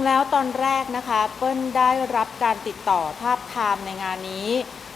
งๆแล้วตอนแรกนะคะเปิ้ลได้รับการติดต่อทาบทามในงานนี้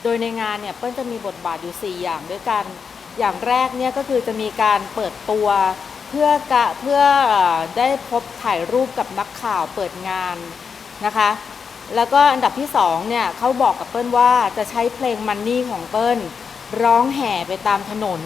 โดยในงานเนี่ยเปิ้ลจะมีบทบาทอยู่ 4 อย่างด้วยกัน อย่างแรกเนี่ยก็คือจะมีการเปิดตัวเพื่อกะเพื่อได้พบถ่ายรูปกับนักข่าวเปิดงานนะคะ แล้วก็อันดับที่สองเนี่ยเขาบอกกับเปิ้ลว่าจะใช้เพลงมันนี่ของเปิ้ลร้องแห่ไปตามถนน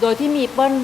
โดยที่มีเปิ้ล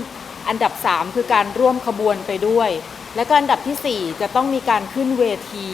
อันดับ 3 คือการร่วมขบวนไปด้วย แล้วก็อันดับทีสี่ 4 จะต้องมีการขึ้นเวที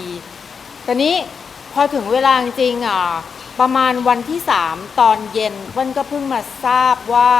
ตอนนี้พอถึงเวลาจริงๆอะประมาณวันที่ 3 ตอนเย็นเปิ้ลก็เพิ่งมาทราบว่า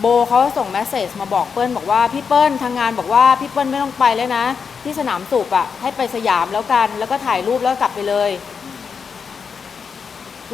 โบเขาส่งเมสเซจมาบอกเปิ้ลบอกว่าพี่เปิ้ลทางงานบอกว่าพี่เปิ้ลไม่ต้องไปแล้วนะ ที่สนามสูบอะให้ไปสยามแล้วกัน แล้วก็ถ่ายรูปแล้วกลับไปเลย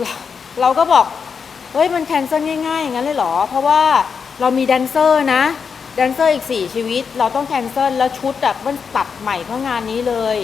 เราเราก็บอกเฮ้ยมันแคนเซิลง่ายๆอย่างนั้นเลยเหรอ เพราะว่าเรามีแดนเซอร์นะ แดนเซอร์อีก 4 ชีวิต เราต้องแคนเซิลแล้วชุดแบบมันตัดใหม่เพราะงานนี้เลย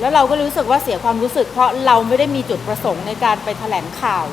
แล้วเราก็รู้สึกว่าเสียความรู้สึก เพราะเราไม่ได้มีจุดประสงค์ในการไปแถลงข่าว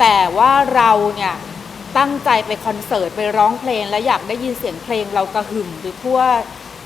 แต่ว่าเราเนี่ยตั้งใจไปคอนเสิร์ตไปร้องเพลง และอยากได้ยินเสียงเพลงเรากระหึ่มไปทั่ว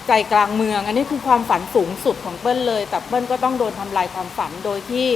ใจกลางเมือง อันนี้คือความฝันสูงสุดของเปิ้ลเลย แต่เปิ้ลก็ต้องโดนทำลายความฝันโดยที่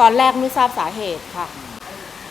ตอนแรกไม่ทราบสาเหตุค่ะ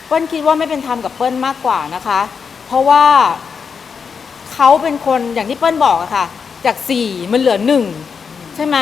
เปิ้ลคิดว่าไม่เป็นธรรมกับเปิ้ลมากกว่านะคะ เพราะว่า เขาเป็นคนอย่างที่เปิ้ลบอกอะค่ะ จากสี่มันเหลือหนึ่งใช่ไหม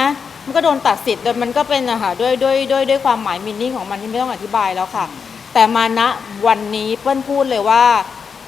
มันก็โดนตัดสิทธิ์แต่มันก็เป็นอะค่ะด้วยด้วยด้วยด้วยความหมายมินนิ่งของมันที่ไม่ต้องอธิบายแล้วค่ะ แต่มาณวันนี้เปิ้ลพูดเลยว่า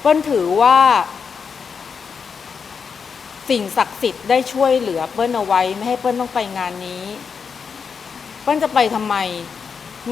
เปิ้ลถือว่า สิ่งศักดิ์สิทธิ์ได้ช่วยเหลือเปิ้ลเอาไว้ไม่ให้เปิ้ลต้องไปงานนี้ เปิ้ลจะไปทำไม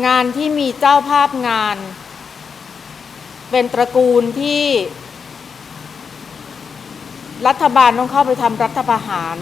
งานที่มีเจ้าภาพงาน เป็นตระกูลที่ รัฐบาลต้องเข้าไปทำรัฐประหาร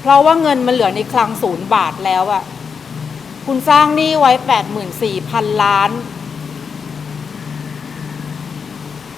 เพราะว่าเงินมันเหลือในคลังศูนย์บาทแล้วอะคุณสร้างหนี้ไว้แปดหมื่นสี่พันล้าน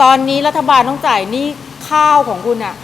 ตอนนี้รัฐบาลต้องจ่ายหนี้ข้าวของคุณอะ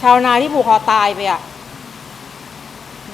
ชาวนาที่ผูกคอตายไปอะ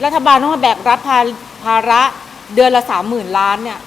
รัฐบาลต้องมาแบกรับภาภาระเดือนละสามหมื่นล้านเนี่ย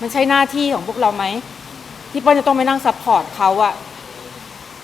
มันใช่หน้าที่ของพวกเราไหมที่เปิ้ลจะต้องไปนั่งซัพพอร์ตเขาอะ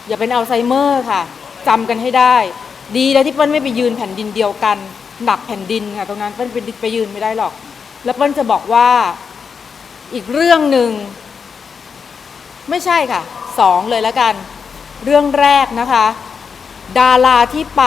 อย่าเป็นอัลไซเมอร์ค่ะ จำกันให้ได้ ดีแล้วที่เปิ้ลไม่ไปยืนแผ่นดินเดียวกัน หนักแผ่นดินค่ะตรงนั้นเปิ้ลไปไปยืนไม่ได้หรอก แล้วเปิ้ลจะบอกว่าอีกเรื่องหนึ่งไม่ใช่ค่ะสองเลยแล้วกัน เรื่องแรกนะคะ ดาราที่ไป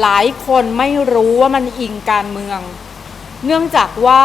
หลายคนไม่รู้ว่ามันอิงการเมือง เนื่องจากว่า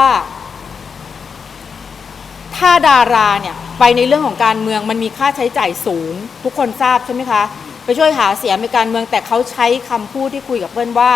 ถ้าดาราเนี่ยไปในเรื่องของการเมืองมันมีค่าใช้จ่ายสูง ทุกคนทราบใช่ไหมคะ ไปช่วยหาเสียงในการเมืองแต่เขาใช้คำพูดที่คุยกับเพื่อนว่า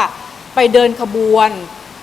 ไปเดินขบวน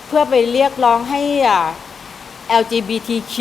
เพื่อไปเรียกร้องให้ LGBTQ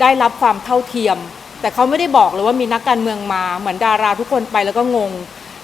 ได้รับความเท่าเทียม แต่เขาไม่ได้บอกเลยว่ามีนักการเมืองมาเหมือนดาราทุกคนไปแล้วก็งง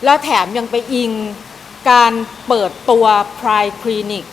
แล้วแถมยังไปอิงการเปิดตัว Pride Clinic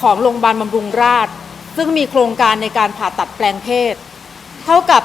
ของโรงพยาบาลบำรุงราษฎร์ซึ่งมีโครงการในการผ่าตัดแปลงเพศ เท่ากับ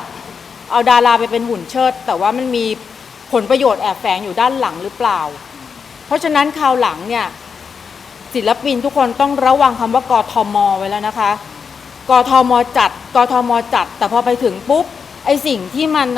เอาดาราไปเป็นหุ่นเชิด แต่ว่ามันมี ผลประโยชน์แอบแฝงอยู่ด้านหลังหรือเปล่า เพราะฉะนั้นคราวหลังเนี่ยศิลปินทุกคนต้องระวังคำว่ากทมไว้แล้วนะคะกทมจัดกทมจัด แต่พอไปถึงปุ๊บไอสิ่งที่มัน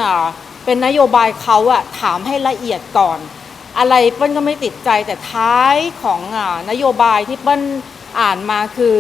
เป็นนโยบายเขาอะถามให้ละเอียดก่อน อะไรเปิ้ลก็ไม่ติดใจแต่ท้ายของอนโยบายที่เปิ้ลอ่านมาคือ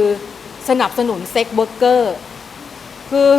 สนับสนุนเซ็กเวิร์กเกอร์คือ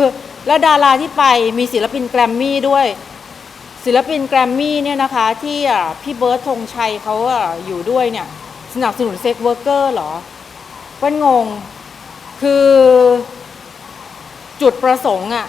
แล้วดาราที่ไปมีศิลปินแกรมมี่ด้วย ศิลปินแกรมมี่เนี่ยนะคะที่พี่เบิร์ดธงชัยเขาอยู่ด้วยเนี่ยสนับสนุนเซ็กเวิร์กเกอร์เหรอเปิ้ลงงคือจุดประสงค์อะ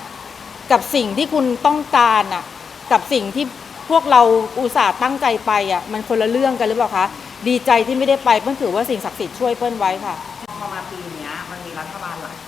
กับสิ่งที่คุณต้องการอะกับสิ่งที่พวกเราอุตส่าห์ตั้งใจไปอะมันคนละเรื่องกันหรือเปล่าคะดีใจที่ไม่ได้ไปเปิ้ลถือว่าสิ่งศักดิ์สิทธิ์ช่วยเปิ้ลไว้ค่ะ พอมาปีเนี้ยมันมีรัฐบาลหลายหลายหล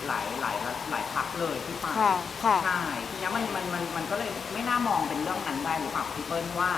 าย หลายพักเลยที่ไปค่ะค่ะ ใช่ทีเนี้ยมันมันมันมันก็เลยไม่น่ามองเป็นเรื่องนั้นได้หรือเปล่าพี่เปิ้ลว่า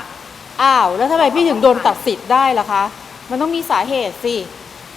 อ้าว แล้วทำไมพี่ถึงโดนตัดสิทธิ์ได้ล่ะคะ มันต้องมีสาเหตุสิ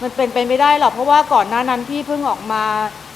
มันเป็นไปไม่ได้หรอกเพราะว่าก่อนหน้านั้นพี่เพิ่งออกมา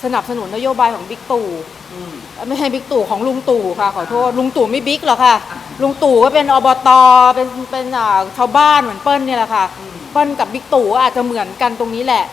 สนับสนุนนโยบายของบิ๊กตู่อืม เอ่อไม่ใช่บิ๊กตู่ของลุงตู่ค่ะขอโทษลุงตู่ไม่บิ๊กหรอกค่ะลุงตู่ก็เป็นอบตเป็นเป็นอ่าชาวบ้านเหมือนเปิ้ลเนี่ยแหละค่ะอืม เปิ้ลกับบิ๊กตู่ก็อาจจะเหมือนกันตรงนี้แหละ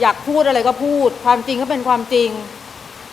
อยากพูดอะไรก็พูด ความจริงก็เป็นความจริง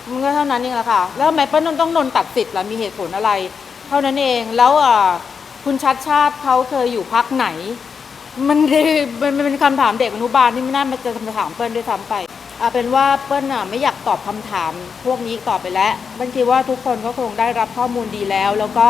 มันก็เท่านั้นเองแหละค่ะ แล้วทำไมเปิ้ลต้องโดนตัดสิทธิ์ล่ะมีเหตุผลอะไร เท่านั้นเองแล้วคุณชัดชาติเขาเคยอยู่พักไหน มันมันมันเป็นคำถามเด็กอนุบาลที่ไม่น่ามาจะถามเปิ้ลด้วยซ้ำไปเอาเป็นว่าเปิ้ลอะไม่อยากตอบคำถาม พวกนี้ต่อไปแล้วเปิ้ลคิดว่าทุกคนก็คงได้รับข้อมูลดีแล้ว แล้วก็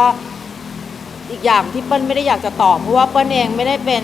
อีกอย่างที่เปิ้ลไม่ได้อยากจะตอบเพราะว่าเปิ้ลเองไม่ได้เป็น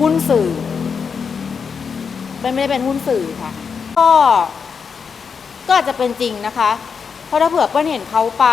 หุ้นสื่อเปิ้ลไม่ได้เป็นหุ้นสื่อค่ะ ก็ ก็อาจจะเป็นจริงนะคะ เพราะถ้าเผื่อเปิ้ลเห็นเขาไป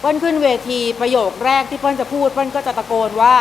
เปิ้ลขึ้นเวทีประโยคแรกที่เปิ้ลจะพูดเปิ้ลก็จะตะโกนว่า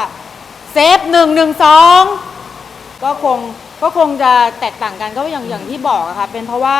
เซฟหนึ่งหนึ่งสองก็คงก็คงจะแตกต่างกันก็อย่างอย่างที่บอกอะค่ะเป็นเพราะว่า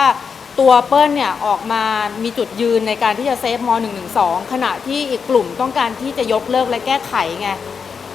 ตัวเปิ้ลเนี่ยออกมามีจุดยืนในการที่จะเซฟม .112 ขณะที่อีกกลุ่มต้องการที่จะยกเลิกและแก้ไขไง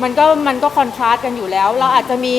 มันก็มันก็คอนทราสต์กันอยู่แล้ว เราอาจจะมี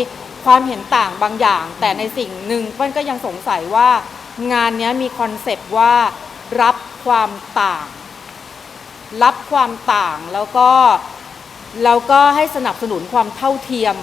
ความเห็นต่างบางอย่าง แต่ในสิ่งหนึ่งเปิ้ลก็ยังสงสัยว่า งานนี้มีคอนเซปต์ว่ารับความต่าง รับความต่างแล้วก็แล้วก็ให้สนับสนุนความเท่าเทียม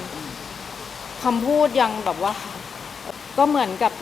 คำพูดยังแบบว่า ก็เหมือนกับ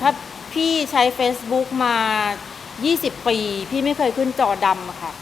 ถ้าพี่ใช้ Facebook มา 20 ปี พี่ไม่เคยขึ้นจอดำค่ะ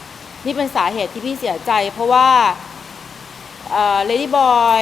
นี่เป็นสาเหตุที่พี่เสียใจ เพราะว่าเลดี้บอย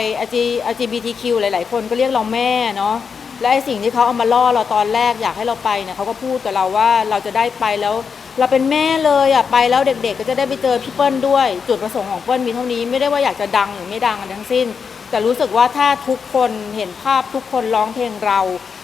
LGBTQ หลาย ๆ คนก็เรียกเราแม่เนาะ และไอสิ่งที่เขาเอามาล่อเราตอนแรกอยากให้เราไปเนี่ยเขาก็พูดกับเราว่าเราจะได้ไปแล้ว เราเป็นแม่เลยอะไปแล้วเด็กๆ ก็จะได้ไปเจอพี่เปิ้ลด้วย จุดประสงค์ของเปิ้ลมีเท่านี้ไม่ได้ว่าอยากจะดังหรือไม่ดังอะไรทั้งสิ้น แต่รู้สึกว่าถ้าทุกคนเห็นภาพทุกคนร้องเพลงเรา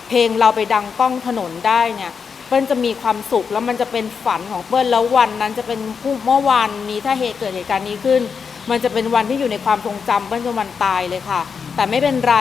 เพลงเราไปดังก้องถนนได้เนี่ยเปิ้ลจะมีความสุขแล้วมันจะเป็นฝันของเปิ้ลแล้ววันนั้นจะเป็นผู้เมื่อวานนี้ถ้าเหตุเกิดเหตุการณ์นี้ขึ้น มันจะเป็นวันที่อยู่ในความทรงจำเปิ้ลจนวันตายเลยค่ะ แต่ไม่เป็นไร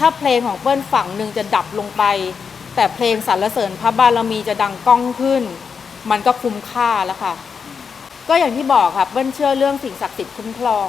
ถ้าเพลงของเปิ้ลฝั่งหนึ่งจะดับลงไป แต่เพลงสรรเสริญพระบารมีจะดังก้องขึ้น มันก็คุ้มค่าแล้วค่ะ ก็อย่างที่บอกค่ะเปิ้ลเชื่อเรื่องสิ่งศักดิ์สิทธิ์คุ้มครอง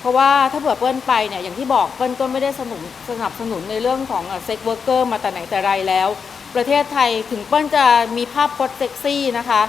เพราะว่าถ้าเผื่อเปิ้ลไปเนี่ยอย่างที่บอกเปิ้ลก็ไม่ได้สนับสนับสนุนในเรื่องของเซ็กเวอร์เกอร์มาแต่ไหนแต่ไรแล้ว ประเทศไทยถึงเปิ้ลจะมีภาพพจน์เซ็กซี่นะคะ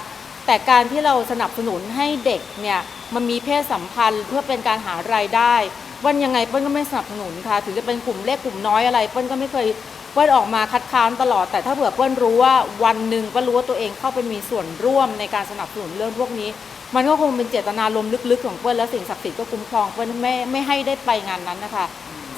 แต่การที่เราสนับสนุนให้เด็กเนี่ยมันมีเพศสัมพันธ์เพื่อเป็นการหารายได้ เปิ้ลยังไงเปิ้ลก็ไม่สนับสนุนค่ะ ถึงจะเป็นกลุ่มเล็กกลุ่มน้อยอะไรเปิ้ลก็ไม่เคยเปิ้ลออกมาคัดค้านตลอด แต่ถ้าเผื่อเปิ้ลรู้ว่าวันหนึ่งเปิ้ลรู้ว่าตัวเองเข้าไปมีส่วนร่วมในการสนับสนุนเรื่องพวกนี้ มันก็คงเป็นเจตนารมณ์ลึกๆของเปิ้ลและสิ่งศักดิ์สิทธิ์ก็คุ้มครองเปิ้ลไม่ไม่ให้ได้ไปงานนั้นนะคะ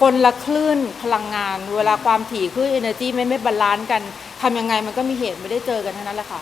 คนละคลื่นพลังงาน เวลาความถี่คลื่น energy ไม่ไม่บาลานซ์กันทำยังไงมันก็มีเหตุไม่ได้เจอกันเท่านั้นแหละค่ะ